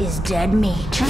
is dead meat.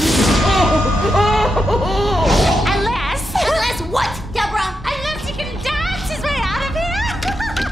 Unless, Unless what, Deborah? unless he can dance his way out of here.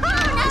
No no,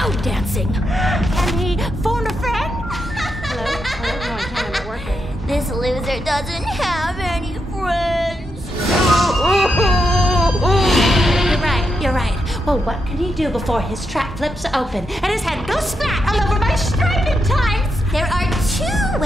no, no dancing. Can he phone a friend? This loser doesn't have any friends. You're right, you're right. Well, what can he do before his trap flips open and his head goes splat all over my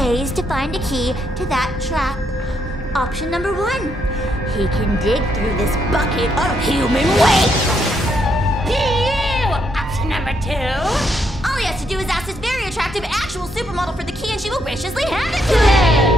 ways to find a key to that trap. Option number one he can dig through this bucket of human waste. You! Option number two. All he has to do is ask this very attractive actual supermodel for the key, and she will graciously hand it to him.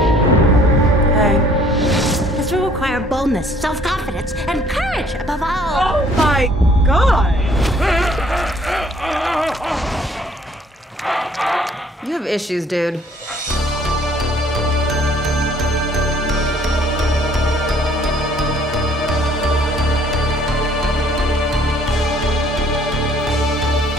Hey. This will require boldness, self-confidence, and courage above all. Oh my god! You have issues, dude.